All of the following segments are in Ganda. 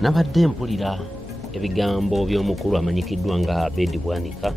nabadde mpulira ebigambo by'omukulu amanyikiddwa nga bedi bwanika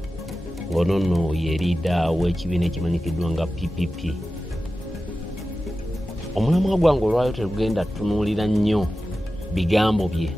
ng'ono nno yeriida w'ekibiina ekimanyikiddwa nga ppp omulamwa gwange olwayo tegenda tunuulira nnyo bigambo bye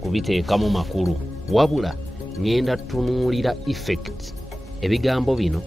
kubiteekamu makulu wabula ŋŋenda tunuulira effect. Ebigambo bino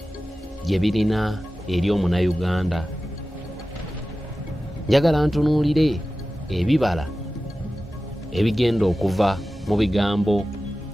gye birina eri omunayuganda njagala ntunuulire ebibala ebigenda okuva mu bigambo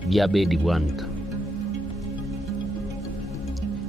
bya bedi bwanika.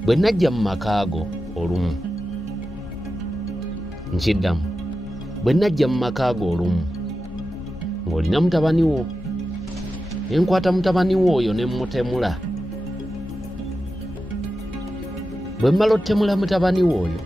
Bwe najja mu makaago olumu nkiddamu. Bwe najja mu makaago olumu ng'olina mutabani wo ne nkwata mutabani wo oyo ne mmutemula. Bwe mmala ottemula mutabani wo oyo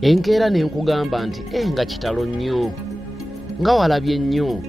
enkeera ne nkugamba nti e nga kitalo nnyo nga walabye nnyo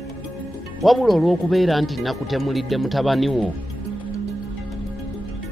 wabula olw'okubeera nti nakutemulidde mutabani wo.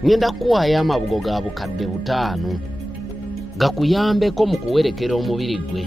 Ŋŋenda kukuwaayo amabugo ga bukadde butaano gakuyambeko mu kuwerekera omubiri gwe.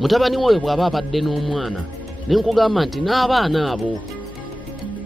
Mutabani wo oyo bw'aba abadde n'omwana ne nkugamba nti n'abaana abo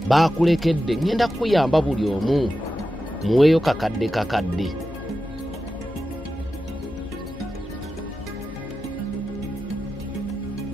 baakulekedde ŋŋenda kukuyamba buli omu muweeyo kakadde kakadde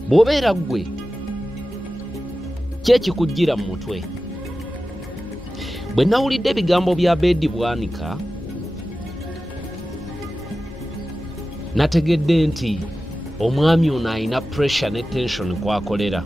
bw'obeera ggwe kyekikujjira mu mutwe? Bwe nawulidde ebigambo bya beedi bwanika nategedde nti omwami ono alina pressure ne tension kwakolera.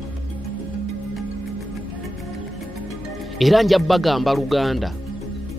Era nja bagamba luganda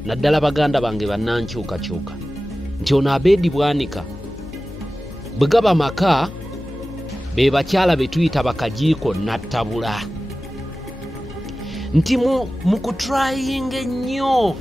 naddala baganda bange bannankyukakyuka nti ono abeedi bwanika bwe gaba maka be bakyala be tuyita bakajiiko nattabula nti mu kutrayinga ennyo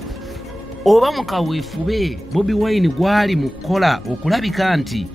oba mu kaweefube bobi wine gwali mu kukola okulabika nti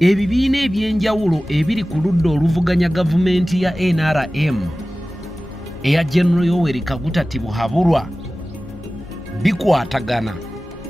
ebibiina ebyenjawulo ebiri ku ludda oluvuganya gavumenti ya nrm eya general yoweri kaguta tibuhabulwa bikwatagana.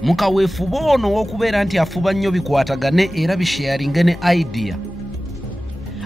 Mu kaweefube ono w'okubeera nti afuba nnyo bikwatagane era bisharinge ne idea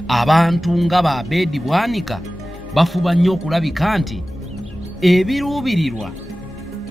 abantu nga babeedi bwanika bafuba nnyo okulabika nti ebiruubirirwa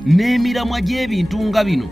n'emiramwa gy'ebintu nga bino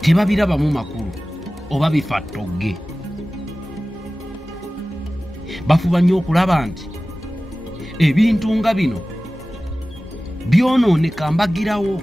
tebabirabamu makulu oba bifa ttogge bafuba nnyo okulaba nti ebintu nga bino byonooneka mbagirawo.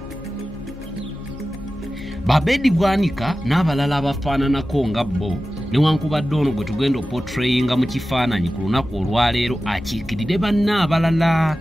Babeedi bwanika n'abalala abafaananako nga bo newankubadde ono gwe tugenda opotrayinga mu kifaananyi ku lunaku olwaleero akiikirire banna abalala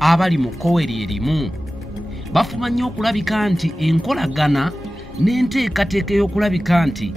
abali mu koweri erimu. Bafuba nnyo okulabika nti enkolagana n'enteekateeka ey'okulabika nti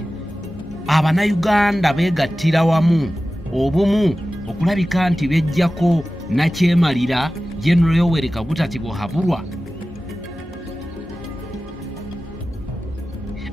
abanayuganda beegattira wamu obumu okulabika nti bejjako nakyemalira general yoweri kaguta tibuhabulwa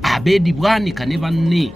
abeedi bwanika ne banne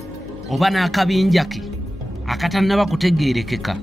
oba n'akabinja ke akatannaba kutegeerekeka.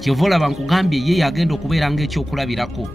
Kyova olaba nkugambye ye yagenda okubeera ng'ekyokulabirako.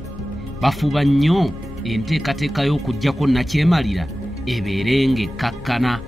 Bafuba nnyo enteekateeka y'okugjako nakyemalira ebeere ng'ekkakkana.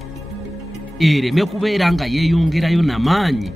Ereme kubeera nga yeeyongerayo n'amaanyi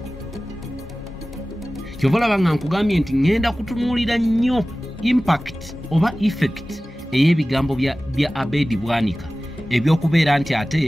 kyova olaba nga nkugambye nti ŋŋenda kutunuulira nnyo impact oba effect ey'ebigambo bya abeedi bwanika ebyokubeera nti ate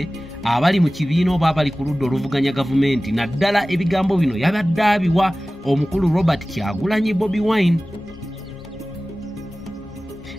abali mu kibiina oba abali ku ludda oluvuganya gavumenti naddala ebigambo bino yabadde abiwa omukulu robert kyagulanyi bobi wine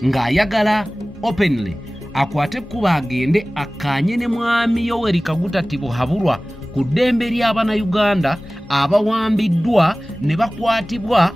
ng'ayagala openly akwate ekkuba agende akkaanye ne mwami yoweri kaguta tibuhabulwa ku ddembe ly'abanayuganda abawambiddwa ne bakwatibwa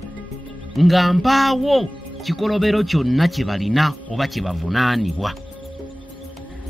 nga mpaawo kikolobero kyonna kye balina oba kye bavunaanibwa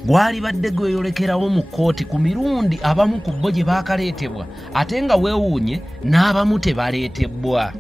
gwali badde gweyolekerawo mu kkooti ku mirundi abamu ku bo gye baakaleetebwa ate nga weewuunye n'abamu tebaleetebwa.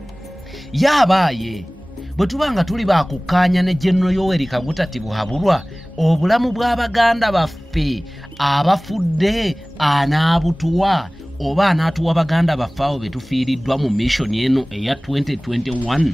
Ye abaaye bwe tuba nga tuli baakukkaanya ne general yoweri kaguta tibuhabulwa obulamu bw'abaganda baffe abafudde anaabutuwa oba anaatuwa baganda baffe abo be tufiiriddwa mu missioni eno eya 2021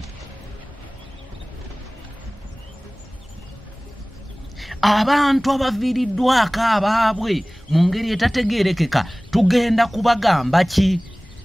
abantu abaviiriddwako abaabwe mu ngeri etategeerekeka tugenda kubagamba ki?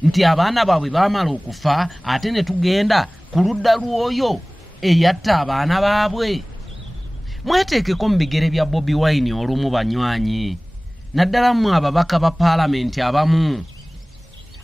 Nti abaana baabwe baamala okufa ate ne tugenda ku ludda lw'oyo eyatta abaana baabwe. Mweteekeko mu bigere bya bobi wine olumu banywanyi. Naddala mmwe ababaka ba paalamenti abamu.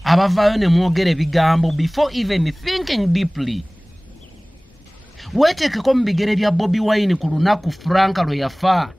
Abavaayo ne mwogera ebigambo before even thinking deeply weeteekeko mu bigere bya bobi wine ku lunaku franka lwe yafa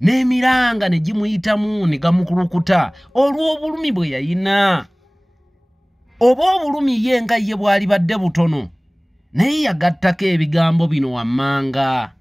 n'emiranga ne gimuyitamu ne gamukulukuta olw'obulumi bwe yayina. Oba obulumi ye nga ye bwali badde butono naye yagattako ebigambo bino wammanga.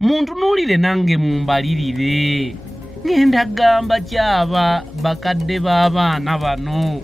Muntunuulire nange mumbalirire ŋŋenda gamba kyaba bakadde b'abaana bano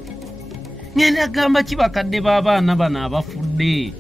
ŋŋenda gamba ki bakadde b'abaana bano abafudde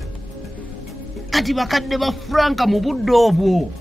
kati bakadde ba franka mu budde obwo.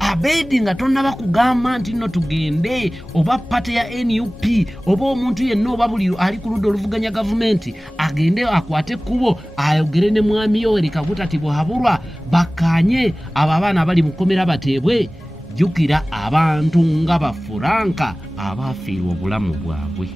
Abedi nga tonnaba kugamba nti nno tugende oba pate ya nup oba omuntu yenna oba buli ali ku ludda oluvuganya gavumenti agende akwate ekkubo ayogere ne mwami yoweri kaguta ti bwabulwa bakanye abo abaana abali mu kkomera bateebwe jjukira abantu nga bafuranka abaafiirwa obulamu bwabwe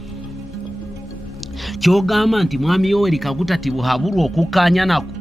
kyogamba nti mwami yoweri kaguta ti bwehabulwa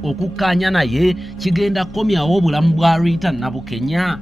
okukkaanya naye kigenda kukomyawo obulamu bwa rita nabukenya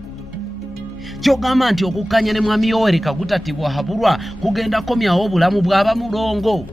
kyogamba nti okukkanya ne mwami yoweri kaguta ti bwahabulwa kugenda komyawo obulamu bwaba mulongo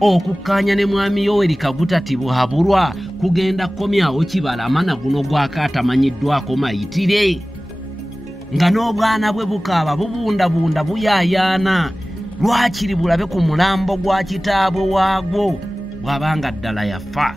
okukkanya ne mwami yoweri kaguta ti bwahabulwa kugenda komyawo kibalama na guno gwakaatamanyiddwako mayitire. Nga n'obwana bwe bukaaba bubundabunda buyaayaana lwakiri bulabe ku mulambo gwa kitaabwe waagwo? Bw'abanga ddala yafa.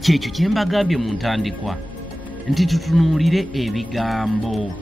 Kyekyo kye mbagambye mu ntandikwa nti tutunuulire ebigambo.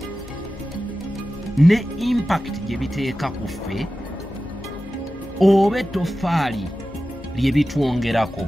Ne impakiti gye biteeka ku ffe oba ettofaali lye bitwongerako.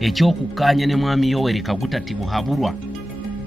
Ekyokukkaanya ne mwami yoweri kaguta ti buhabulwa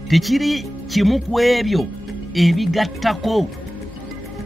tekiri kimu ku ebyo ebigattako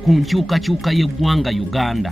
ku nkyukakyuka y'eggwanga uganda.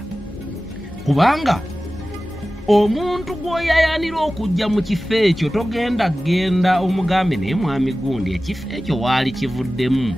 Kubanga omuntu gw'oyayanira okujja mu kifo ekyo togenda genda omugambe naye mwami gundi ekifo ekyo waali kivuddemu.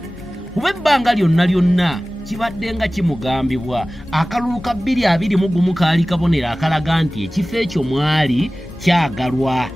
Kuba ebbanga lyonna lyonna kibadde nga kimugambibwa akalulu ka bbiri abiri mu gumu kaali kabonero akalaga nti ekifo ekyo mwali kyagalwa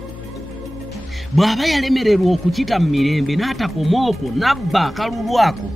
bw'aba yalemererwa okukita mu mirembe n'atakoma okwo n'abba akalulu ako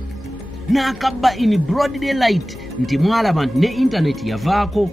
n'akabba in broad daylight nti mwalaba nti ne intaneti yavaako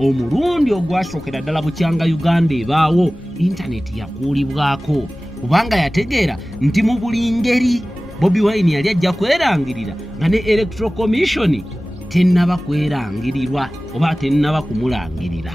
omulundi ogwasookera ddala bukyanga uganda ebaawo intaneti yakuulibwako. Kubanga yategeera nti mu buli ngeri bobi wine yali ajja kwerangirira nga ne electoral commission tennaba kwerangirirwa oba tennaba kumulangirira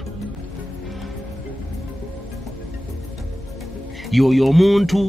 y'oyo omuntu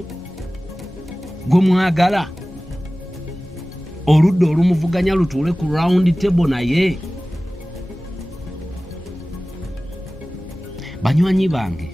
gwe mwagala oludda olumuvuganya lutuule ku round table naye. Banywanyi bange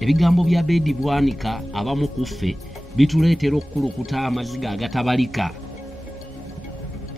ebigambo bya beedi bwanika abamu ku ffe bituleetera okukulukuta amaziga agatabalika.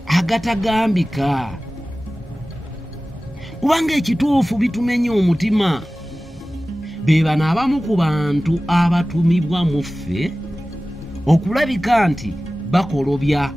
Agatagambika. Kubanga ekituufu bitumenya omutima be bano abamu ku bantu abatumibwa mu ffe okulabika nti bakolobya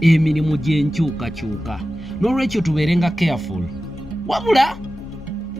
emirimu gy'enkyukakyuka. N'olwekyo tubeere nga careful. Wabula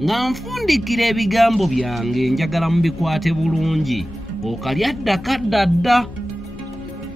nga nfundikira ebigambo byange njagala mubikwate bulungi. Okalya ddaka ddadda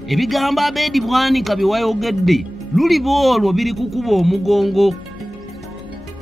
ebigambo abeedi bwanika bye wayogedde luliba olwo biri kukuba omugongo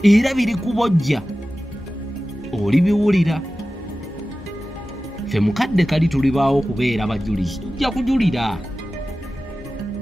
era biri kubojja olibiwulira ffe mukadde kali tulibaawo kubeera bajulizi tujja kujulira.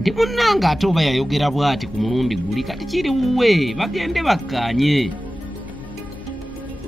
Nti munnanga ate oba yayogera bw'ati ku mulundi guli kati kiri wuwe bagende bakkaanye.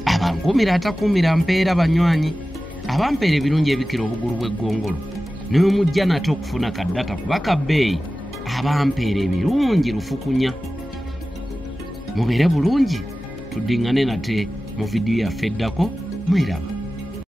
Abankumira atakumira mpeera banywanyi. Abampeera ebirungi ebikira obugulu bw'eggongolo. Naye mujja nate okufuna kaddata kuba kabbeeyi abampeera ebirungi lufukunya. Mubeere bulungi tuddiŋŋane nate mu vidiyo yaffe eddako mweraba